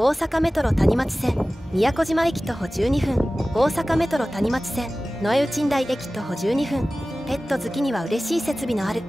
大阪メトロ谷町線宮古島駅徒歩12分大阪メトロ谷町線野江内台駅徒歩12分。ペット好きには嬉しい設備のある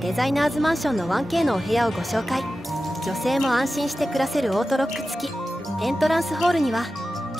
デザイナーズマンションの 1K のお部屋をご紹介。女性も安心して暮らせるオートロック付き。エントランスホールには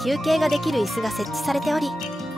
休憩ができる椅子が設置されており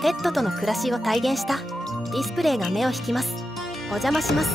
ペットとの暮らしを体現したディスプレイが目を引きます。お邪魔します。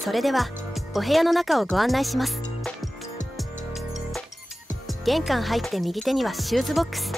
それではお部屋の中をご案内します。玄関入って右手にはシューズボックス。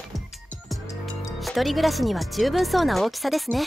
一人暮らしには十分そうな大きさですね。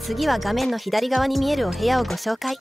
次は画面の左側に見えるお部屋をご紹介。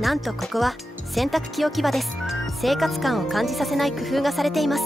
なんとここは洗濯機置き場です。生活感を感じさせない工夫がされています。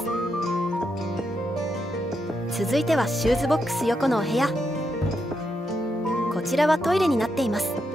続いてはシューズボックス横のお部屋。こちらはトイレになっています。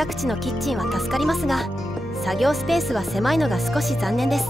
二口のキッチンは助かりますが作業スペースは狭いのが少し残念です。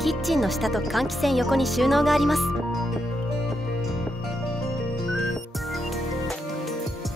キッチンの下と換気扇横に収納があります。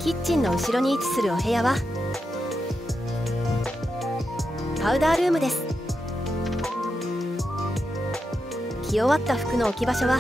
キッチンの後ろに位置するお部屋はパウダールームです。着終わった服の置き場所は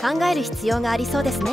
考える必要がありそうですね。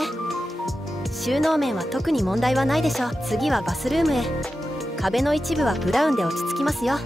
収納面は特に問題はないでしょう。次はバスルームへ。壁の一部はブラウンで落ち着きますよ。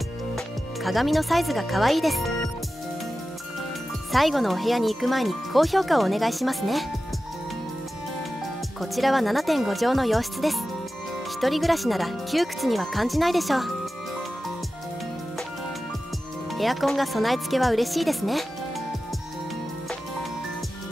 鏡のサイズが可愛いです。最後のお部屋に行く前に高評価をお願いしますね。こちらは7.5畳の洋室です。一人暮らしなら窮屈には感じないでしょう。エアコンが備え付けは嬉しいですね。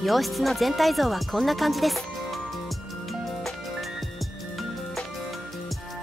洋室の全体像はこんな感じです。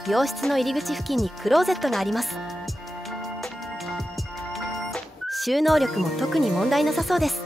洋室の入り口付近にクローゼットがあります。収納力も特に問題なさそうです。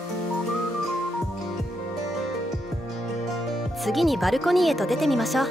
次にバルコニーへと出てみましょう。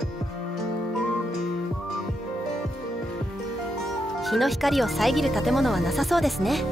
日の光を遮る建物はなさそうですね。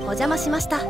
お邪魔しました。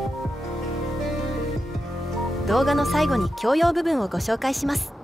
動画の最後に共用部分をご紹介します。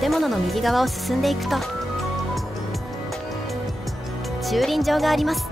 建物の右側を進んでいくと駐輪場があります。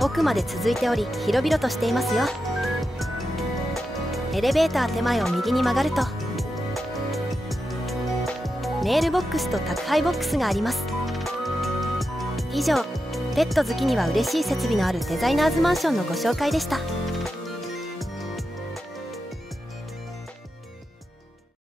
奥まで続いており広々としていますよ。エレベーター手前を右に曲がるとメールボックスと宅配ボックスがあります。以上ペット好きには嬉しい設備のあるデザイナーズマンションのご紹介でした。